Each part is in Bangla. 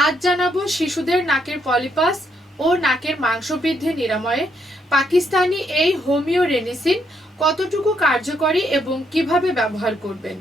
আজ জানাব শিশুদের নাকের পলিপাস ও নাকের মাংস বৃদ্ধি নিরাময়ে। পাকিস্তানি এই হোমিও রেনিসিন কতটুকু কার্যকরী এবং কীভাবে ব্যবহার করবেন?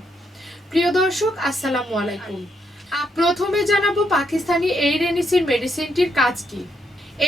প্রিয় দর্শক, আসসালামু আলাইকুম। প্রথমে জানাব পাকিস্তানি এই রেনিসিন মেডিসিনটির কাজ কি।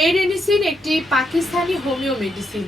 এই রেনিসিন একটি পাকিস্তানি হোমিও মেডিসিন।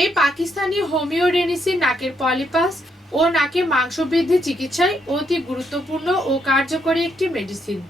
এই পাকিস্তানি হোমিও রেনিসিন নাকের পলিপাস ও নাকের মাংস বৃদ্ধি চিকিৎসায় অতি গুরুত্বপূর্ণ ও কার্যকরী একটি মেডিসিন।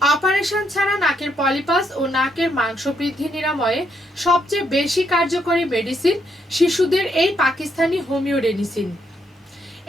অপারেশন ছাড়া নাকের পলিপাস ও নাকের মাংস বৃদ্ধি নিরাময়ে সবচেয়ে বেশি কার্যকরী মেডিসিন শিশুদের এই পাকিস্তানি হোমিও রেডিসিন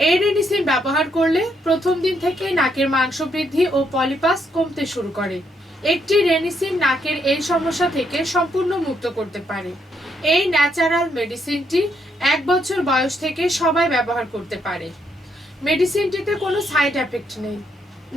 এই রেডিসিন ব্যবহার করলে প্রথম দিন থেকেই নাকের মাংস বৃদ্ধি ও পলিপাস কমতে শুরু করে। একটি রেনিসিন নাকের এই সমস্যা থেকে সম্পূর্ণ মুক্ত করতে পারে। এই ন্যাচারাল মেডিসিনটি এক বছর বয়স থেকে সবাই ব্যবহার করতে পারে। মেডিসিনটিতে কোনো সাইড এফেক্ট নেই।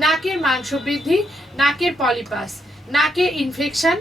নাকের মাংস বৃদ্ধি, নাকের পলিপাস, নাকে ইনফেকশন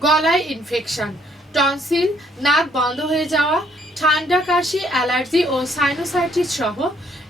গলায় ইনফেকশন টনসিল নাক বন্ধ হয়ে যাওয়া, ঠান্ডা, কাশি অ্যালার্জি ও সাইনোসাইটিস সহ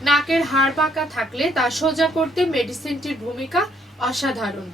নাকের হাড় পাকা থাকলে তা সোজা করতে মেডিসিনটির ভূমিকা অসাধারণ।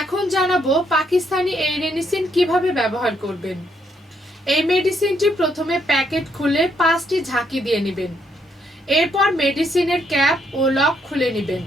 এখন জানাব পাকিস্তানি এই রেনিসিন কীভাবে ব্যবহার করবেন। এই মেডিসিনটি প্রথমে প্যাকেট খুলে পাঁচটি ঝাঁকি দিয়ে নেবেন। এরপর মেডিসিনের ক্যাপ ও লক খুলে নেবেন।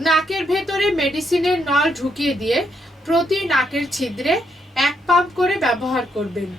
নাকের ভেতরে মেডিসিনের নল ঢুকিয়ে দিয়ে প্রতি নাকের ছিদ্রে এক পাম্প করে ব্যবহার করবেন।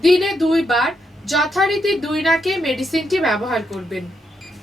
দিনে দুইবার, যথারীতি দুই নাকে মেডিসিনটি ব্যবহার করবেন।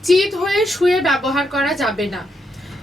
চিত হয়ে শুয়ে ব্যবহার করা যাবে না।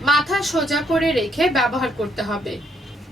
মাথা সোজা করে রেখে ব্যবহার করতে হবে।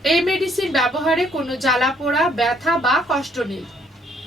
এই মেডিসিন ব্যবহারে কোনো জ্বালা পোড়া, ব্যথা বা কষ্ট নেই।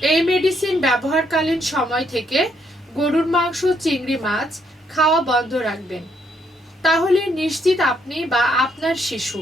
এই মেডিসিন ব্যবহারকালীন সময় থেকে গরুর মাংস, চিংড়ি মাছ খাওয়া বন্ধ রাখবেন। তাহলে নিশ্চিত আপনি বা আপনার শিশু,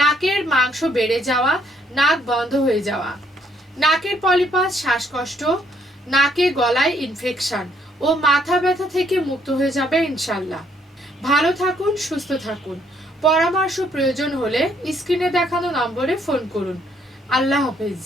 নাকের মাংস বেড়ে যাওয়া, নাক বন্ধ হয়ে যাওয়া, নাকের পলিপাস শ্বাসকষ্ট, নাকে গলায় ইনফেকশন ও মাথা ব্যথা থেকে মুক্ত হয়ে যাবে ইনশাল্লাহ ভালো থাকুন, সুস্থ থাকুন। পরামর্শ প্রয়োজন হলে স্ক্রিনে দেখানো নম্বরে ফোন করুন। আল্লাহ হাফেজ।